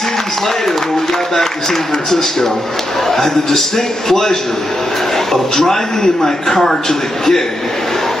cities later, when we got back to San Francisco, I had the distinct pleasure of driving in my car to the gig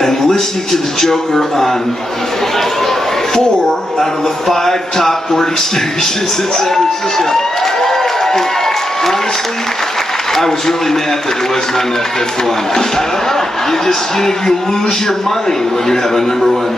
and listening to the Joker on four out of the five top 40 stations in San Francisco. And honestly, I was really mad that it wasn't on that fifth one. I don't know. You just, you know, you lose your mind when you have a number one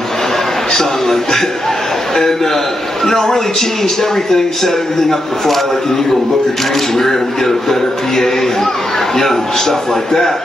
song like that. And, uh, you know, really changed everything, set everything up to fly like an eagle and book of dreams, and we were able to get a better PA and, you know, stuff like that.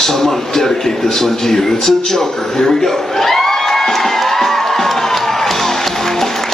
So I'm going to dedicate this one to you. It's a joker. Here we go.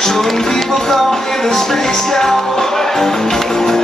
Some people call me the space cowboy.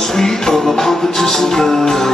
Sweet of a competition love.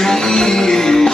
dream.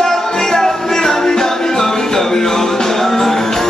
Love me, love me, love me, love me, love me, love me.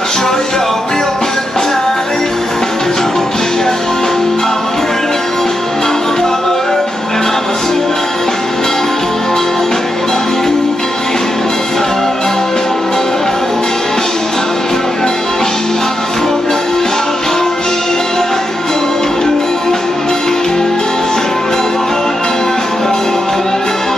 I show you.